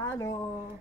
Hello.